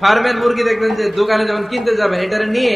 ফার্মের মুরগি দেখবেন যে দোকানে যখন কিনতে যাবেন এটা নিয়ে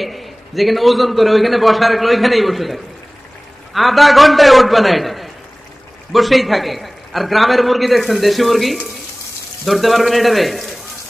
যেখানে ওজন করে ওইখানে বসা রাখলে ওইখানেই বসে থাকে। আধা ঘন্টায় উঠবে না এটা। বসেই থাকে। আর গ্রামের মুরগি দেখছেন, দেশি মুরগি? ধরতে পারবেন এটারে?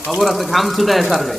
খবর আছে, ঘাম ছুটায় সারবে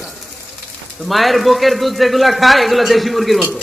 তো মায়ের বুকের দুধ যেগুলা খায়, এগুলো দেশি মুরগির মতো।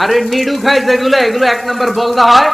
আর এই নিডু খায় যেগুলো, এগুলো এক নম্বর বলদা হয়।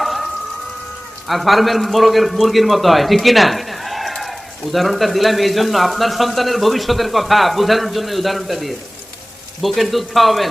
আর ফার্মের মোরগের মুরগির মতো হয়, ঠিক কিনা? উদাহরণটা দিলাম এই জন্য আপনার সন্তানের ভবিষ্যতের কথা বোঝানোর জন্য উদাহরণটা দিয়ে বুকের দুধ খাওয়াবেন।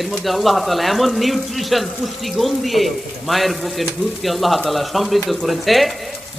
এর মধ্যে আল্লাহ তাআলা এমন নিউট্রিশন, পুষ্টি গুণ দিয়ে মায়ের বুকের দুধকে আল্লাহ তাআলা সমৃদ্ধ করেছে।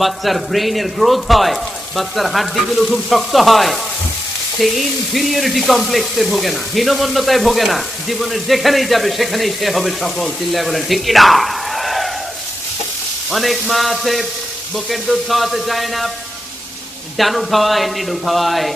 বাচ্চার ব্রেইনের গ্রোথ হয়, বাচ্চার হাড্ডিগুলো খুব শক্ত হয়। সে ইনফিরিয়রিটি কমপ্লেক্সে ভোগে না, হীনমন্যতায় ভোগে না। জীবনের যেখানেই যাবে, সেখানেই সে হবে সফল। চিল্লায় বলেন, ঠিক অনেক মা আছে, বুকের দুধ খাওয়াতে চায় না। ডানু খাওয়ায়, নিডু খাওয়ায়।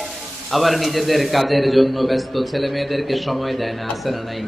আবার নিজেদের কাজের জন্য ব্যস্ত ছেলে মেয়েদেরকে সময় দেয় না, আছে না নাই?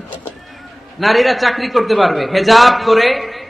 নারীরা চাকরি করতে পারবে, হেজাব করে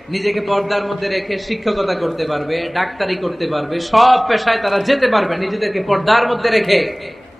নিজেকে পর্দার মধ্যে রেখে শিক্ষকতা করতে পারবে, ডাক্তারি করতে পারবে, সব পেশায় তারা যেতে পারবে, নিজেদেরকে পর্দার মধ্যে রেখে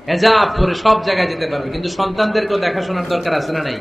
হেজাব করে সব জায়গায় যেতে পারবে। কিন্তু সন্তানদেরকেও দেখাশোনার দরকার আছে না নাই?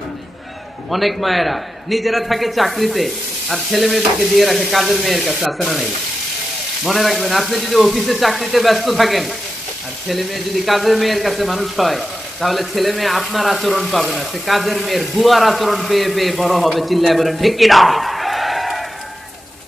অনেক মায়েরা নিজেরা থাকে চাকরিতে, আর ছেলে মেয়েদেরকে দিয়ে রাখে কাজের মেয়ের কাছে, আছে না নাই? মনে রাখবেন, আপনি যদি অফিসে চাকরিতে ব্যস্ত থাকেন আর ছেলে মেয়ে যদি কাজের মেয়ের কাছে মানুষ হয়, তাহলে ছেলে মেয়ে আপনার আচরণ পাবে না। সে কাজের মেয়ের বুয়ার আচরণ পেয়ে পেয়ে বড় হবে, চিল্লায় বলেন, ঠিক কিনা?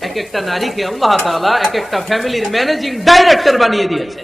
এক একটা নারীকে আল্লাহ তাআলা এক একটা ফ্যামিলির ম্যানেজিং ডাইরেক্টর বানিয়ে দিয়েছে।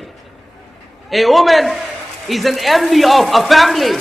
A women is an MD of a family.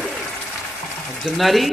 একজন নারী,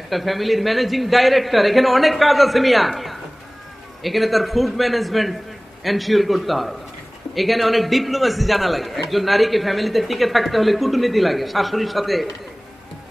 একটা ফ্যামিলির ম্যানেজিং ডাইরেক্টর। এখানে অনেক কাজ আছে মিয়া। এখানে তার ফুড ম্যানেজমেন্ট এনশিওর করতে হয়। এখানে অনেক ডিপ্লোমেসি জানা লাগে। একজন নারীকে ফ্যামিলিতে টিকে থাকতে হলে কূটনীতি লাগে, শাশুড়ির সাথে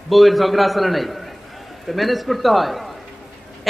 বউয়ের ঝগড়া আছে না নাই? ম্যানেজ করতে হয়।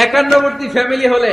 একান্নবর্তী ফ্যামিলি হলে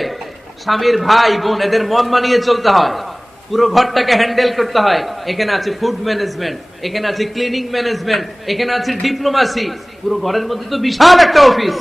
স্বামীর ভাই, বোন, এদের মন মানিয়ে চলতে হয়। পুরো ঘরটাকে হ্যান্ডেল করতে হয়। এখানে আছে ফুড ম্যানেজমেন্ট এখানে আছে ক্লিনিং ম্যানেজমেন্ট এখানে আছে ডিপ্লোমাসি পুরো ঘরের মধ্যে তো বিশাল একটা অফিস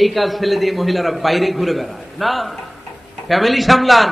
এই কাজ ফেলে দিয়ে মহিলারা বাইরে ঘুরে বেড়ায়। না ফ্যামিলি সামলান।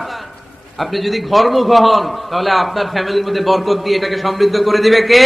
আপনি যদি ঘরমুখ হন তাহলে আপনার ফ্যামিলির মধ্যে বরকত দিয়ে এটাকে সমৃদ্ধ করে দিবে কে?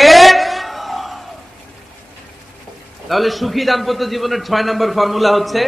তাহলে সুখী দাম্পত্য জীবনের ছয় নম্বর ফর্মুলা হচ্ছে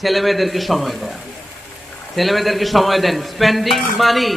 ছেলে মেয়েদেরকে সময় দেয়া। ছেলে মেয়েদেরকে সময় দেন। Spending money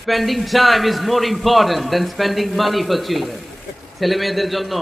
spending time is more important than spending money for children ছেলে মেয়েদের জন্য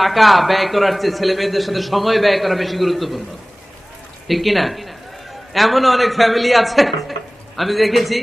টাকা ব্যয় করার চেয়ে ছেলে মেয়েদের সাথে সময় ব্যয় করা বেশি গুরুত্বপূর্ণ। ঠিক কিনা? এমন অনেক ফ্যামিলি আছে, আমি দেখেছি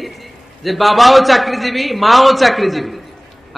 যে বাবাও চাকরিজীবী, মাও চাকরিজীবী।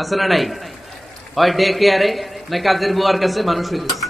আছে না নাই? হয় ডে কেয়ারে না কাজের বুয়ার কাছে মানুষ হইতেছে।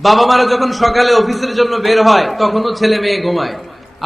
বাবা মারা যখন সকালে অফিসের জন্য বের হয়, তখনও ছেলে মেয়ে ঘুমায়।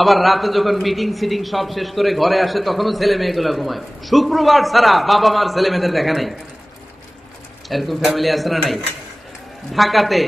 আবার রাতে যখন মিটিং সিটিং সব শেষ করে ঘরে আসে, তখনও ছেলে মেয়েগুলো ঘুমায়। শুক্রবার ছাড়া বাবা মার ছেলে মেয়েদের দেখা নাই। এরকম ফ্যামিলি আছে না নাই? ঢাকাতে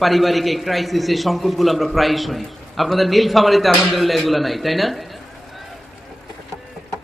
পারিবারিক এই ক্রাইসিস এই সংকটগুলো আমরা প্রায়ই শুনি। আপনাদের নীলফামারিতে আলহামদুলিল্লাহ এগুলো নাই, তাই না?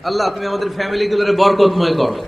আল্লাহ, তুমি আমাদের ফ্যামিলি গুলোরে বরকতময় করো।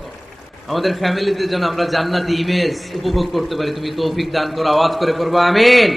আমাদের ফ্যামিলিতে যেন আমরা জান্নাতি ইমেজ উপভোগ করতে পারি। তুমি তৌফিক দান করো, আওয়াজ করে পড়ব, আমিন।